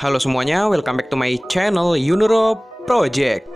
Halo semuanya, welcome back to my channel Uniro Project.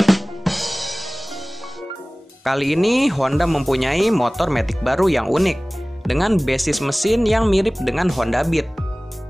Kali ini Honda mempunyai motor Matic baru yang unik dengan basis mesin yang mirip dengan Honda Beat.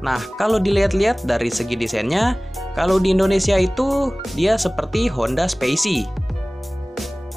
Nah, kalau dilihat-lihat dari segi desainnya, kalau di Indonesia itu dia seperti Honda Spacey.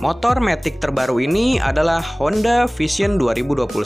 Motor Matic terbaru ini adalah Honda Vision 2021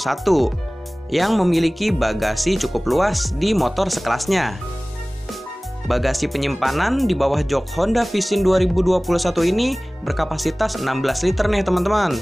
yang memiliki bagasi cukup luas di motor sekelasnya. Bagasi penyimpanan di bawah jok Honda Vision 2021 ini berkapasitas 16 liter nih teman-teman.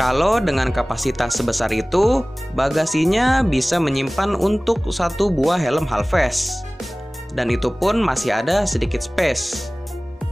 Kalau dengan kapasitas sebesar itu, bagasinya bisa menyimpan untuk satu buah helm halves. Dan itu pun masih ada sedikit space.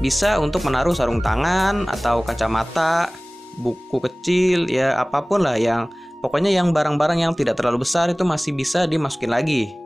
Bisa untuk menaruh sarung tangan atau kacamata, buku kecil, ya apa pun lah yang pokoknya yang barang-barang yang tidak terlalu besar itu masih bisa dimasukin lagi.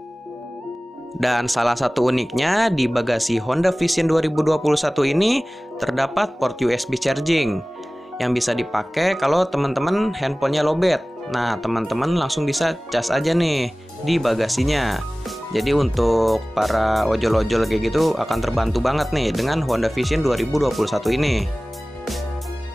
Dan salah satu uniknya di bagasi Honda Vision 2021 ini terdapat port USB charging yang bisa dipakai kalau teman-teman handphonenya lowbat. Nah, teman-teman langsung bisa cas aja nih di bagasinya. Jadi untuk para ojol-ojol kayak gitu akan terbantu banget nih dengan Honda Vision 2021 ini.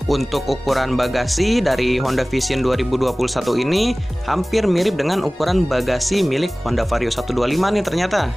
Untuk ukuran bagasi dari Honda Vision 2021 ini hampir mirip dengan ukuran bagasi milik Honda Vario 125 nih ternyata.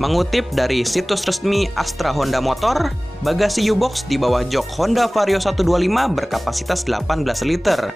Mengutip dari situs resmi Astra Honda Motor, bagasi U-Box di bawah jok Honda Vario 125 berkapasitas 18 liter.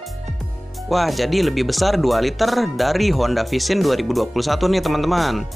Wah, jadi lebih besar 2 liter dari Honda Vision 2021 nih teman-teman.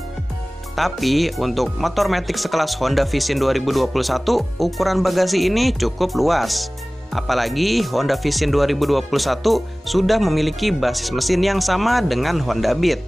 Tapi untuk motor Matic sekelas Honda Vision 2021, ukuran bagasi ini cukup luas. Apalagi Honda Vision 2021 sudah memiliki basis mesin yang sama dengan Honda Beat.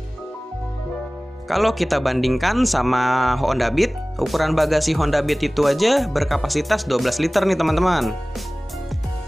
Kalau kita bandingkan sama Honda Beat, ukuran bagasi Honda Beat itu aja berkapasitas 12 liter nih teman-teman.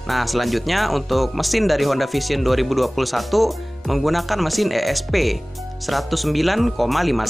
Nah, selanjutnya untuk mesin dari Honda Vision 2021 menggunakan mesin ESP 109,5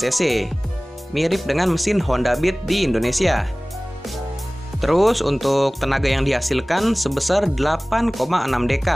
cc. Mirip dengan mesin Honda Beat di Indonesia. Terus untuk tenaga yang dihasilkan sebesar 8,6 dk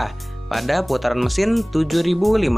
pada putaran mesin 7500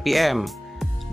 rpm.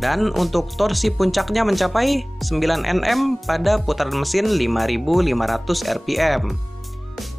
Dan untuk torsi puncaknya mencapai 9 Nm pada putaran mesin 5500 rpm.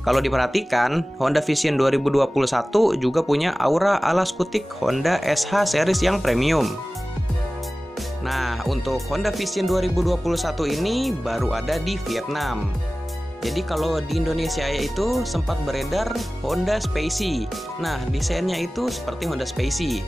Kalau diperhatikan, Honda Vision 2021 juga punya aura ala skutik Honda SH series yang premium. Nah, untuk Honda Vision 2021 ini baru ada di Vietnam. Jadi kalau di Indonesia itu sempat beredar Honda Spacey. Nah, desainnya itu seperti Honda Spacey.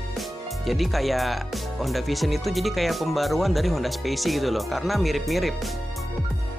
Jadi kayak Honda Vision itu jadi kayak pembaruan dari Honda Spacey gitu loh, karena mirip-mirip.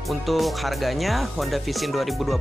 Untuk harganya Honda Vision 2021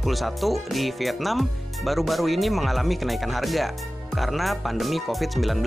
di Vietnam baru-baru ini mengalami kenaikan harga karena pandemi COVID-19.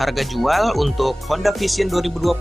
Harga jual untuk Honda Vision 2021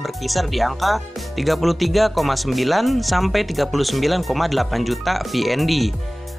berkisar di angka 33,9 sampai 39,8 juta VND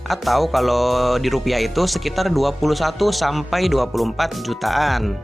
atau kalau di rupiah itu sekitar 21 sampai 24 jutaan.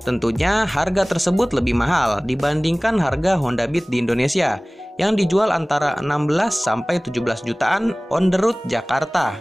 Tentunya harga tersebut lebih mahal dibandingkan harga Honda Beat di Indonesia yang dijual antara 16 sampai 17 jutaan on the road Jakarta.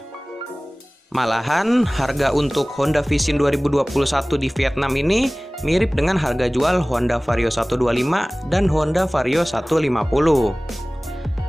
Malahan, harga untuk Honda Vision 2021 di Vietnam ini mirip dengan harga jual Honda Vario 125 dan Honda Vario 150.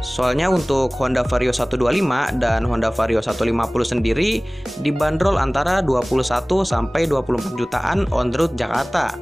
Soalnya untuk Honda Vario 125 dan Honda Vario 150 sendiri dibanderol antara 21 sampai 24 jutaan on road Jakarta.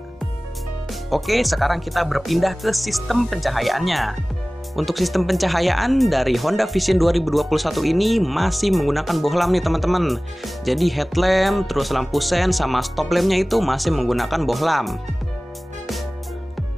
Oke, sekarang kita berpindah ke sistem pencahayaannya. Untuk sistem pencahayaan dari Honda Vision 2021 ini masih menggunakan bohlam nih teman-teman. Jadi headlamp, terus lampu sen sama stop lampnya itu masih menggunakan bohlam.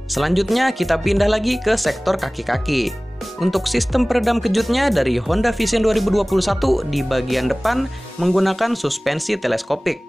Selanjutnya kita pindah lagi ke sektor kaki-kaki. Untuk sistem peredam kejutnya dari Honda Vision 2021 di bagian depan menggunakan suspensi teleskopik.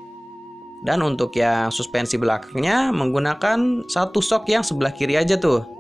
Dan untuk yang suspensi belakangnya menggunakan satu sok yang sebelah kiri aja tuh.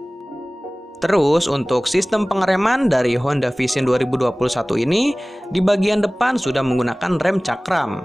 Terus untuk sistem pengereman dari Honda Vision 2021 ini di bagian depan sudah menggunakan rem cakram.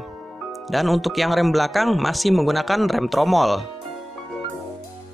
Dan untuk yang rem belakang masih menggunakan rem tromol.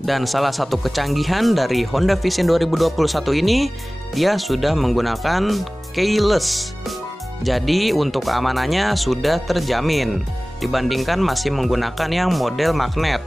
Dan salah satu kecanggihan dari Honda Vision 2021 ini dia sudah menggunakan keyless. Jadi untuk keamanannya sudah terjamin dibandingkan masih menggunakan yang model magnet.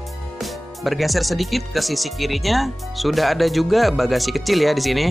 Bergeser sedikit ke sisi kirinya, sudah ada juga bagasi kecil ya di sini.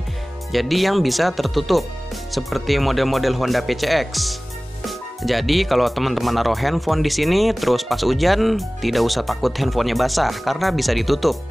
Jadi yang bisa tertutup, seperti model-model Honda PCX. Jadi kalau teman-teman naruh handphone di sini terus pas hujan, tidak usah takut handphonenya basah karena bisa ditutup.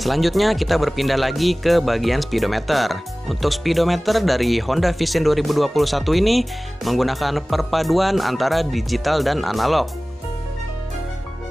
Selanjutnya kita berpindah lagi ke bagian speedometer. Untuk speedometer dari Honda Vision 2021 ini menggunakan perpaduan antara digital dan analog.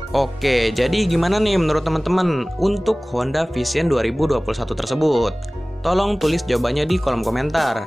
Oke, jadi gimana nih menurut teman-teman untuk Honda Vision 2021 tersebut? Tolong tulis jawabannya di kolom komentar.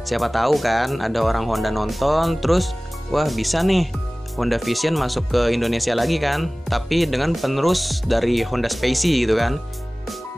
Siapa tahu kan ada orang Honda nonton terus wah bisa nih Honda Vision masuk ke Indonesia lagi kan, tapi dengan penerus dari Honda Spacey gitu kan.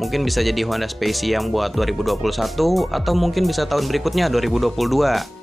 Mungkin bisa jadi Honda Spacey yang buat 2021 atau mungkin bisa tahun berikutnya 2022.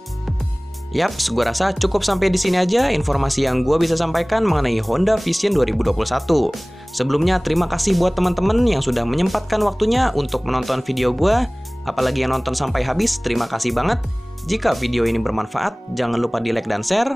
Yap, gue rasa cukup sampai di sini aja informasi yang gue bisa sampaikan mengenai Honda Vision 2021. Sebelumnya, terima kasih buat teman-teman yang sudah menyempatkan waktunya untuk menonton video gue. Apalagi yang nonton sampai habis, terima kasih banget. Jika video ini bermanfaat, jangan lupa di like dan share.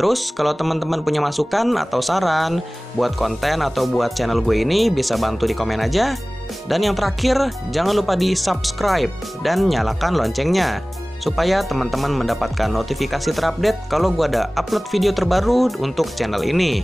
Terus, kalau teman-teman punya masukan atau saran buat konten atau buat channel gue ini, bisa bantu di komen aja. Dan yang terakhir, jangan lupa di subscribe dan nyalakan loncengnya supaya teman-teman mendapatkan notifikasi terupdate kalau gue ada upload video terbaru untuk channel ini.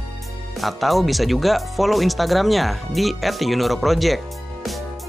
Atau bisa juga follow Instagramnya di @yunoroproject.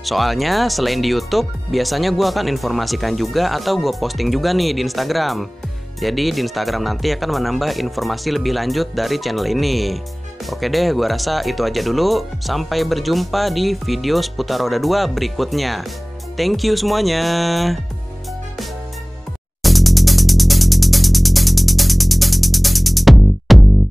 Soalnya selain di YouTube, biasanya gue akan informasikan juga atau gue posting juga nih di Instagram. Jadi di Instagram nanti akan menambah informasi lebih lanjut dari channel ini. Oke deh, gue rasa itu aja dulu. Sampai berjumpa di video seputar roda 2 berikutnya. Thank you semuanya.